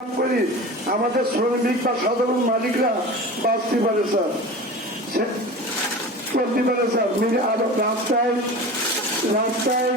করি। আমাদের শ্রমিক বা সাধারণ মালিকরা বাঁচতে পারে, স্যার। করতে পারে, স্যার। মিলে আরও রাস্তায় রাস্তায়।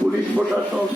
পুলিশ, প্রশাসন,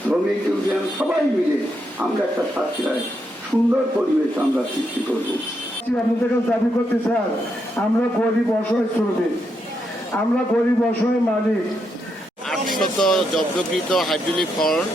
শ্রমিক, ইউনিয়ন, সবাই মিলে আমরা একটা সাতক্ষীরায় সুন্দর পরিবেশ আমরা সৃষ্টি করব। আপনাদের কাছে দাবি করতে স্যার আমরা গরিব অসহায় শ্রমিক। আমরা গরিব অসহায় মালিক। আটশত জব্দকৃত হাইড্রোলিক হর্ন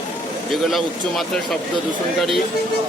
যেগুলো উচ্চমাত্রার শব্দ দূষণকারী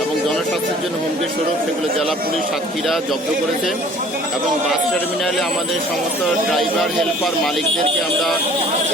এবং জনস্বাস্থ্যের জন্য হুমকি স্বরূপ সেগুলো জেলা পুলিশ সাতক্ষীরা জব্দ করেছে এবং বাস টার্মিনালে আমাদের সমস্ত ড্রাইভার হেল্পার মালিকদেরকে আমরা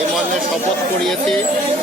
এ মর্মে শপথ করিয়েছি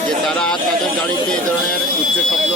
যে তারা তাদের গাড়িতে এই ধরনের উচ্চ শব্দ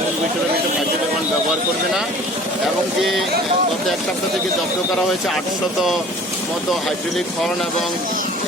হুমকি স্বরূপ এসব হাইড্রোলিক হর্ন ব্যবহার করবে না। এবং যে, গত এক সপ্তাহ থেকে জব্দ করা হয়েছে আটশত মতো হাইড্রোলিক হর্ন এবং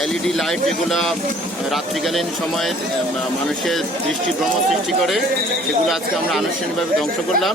এলইডি লাইট যেগুলো রাত্রিকালীন সময়ে মানুষের দৃষ্টিভ্রম সৃষ্টি করে, সেগুলো আজকে আমরা আনুষ্ঠানিকভাবে ধ্বংস করলাম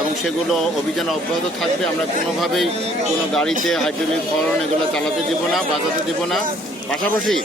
এবং সেগুলো অভিযান অব্যাহত থাকবে। আমরা কোনোভাবেই কোনো গাড়িতে হাইড্রোলিক হর্ন এগুলো চালাতে দেবো না, বাজাতে দেবো না। পাশাপাশি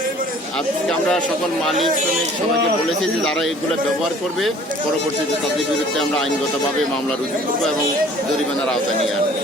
আজকে আমরা সকল মালিক, শ্রমিক সবাইকে বলেছি যে যারা এগুলো ব্যবহার করবে, পরবর্তীতে তাদের বিরুদ্ধে আমরা আইনগতভাবে মামলা রুজু করব এবং জরিমানার আওতায় নিয়ে আসব।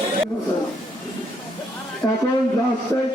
এখন রাস্তায়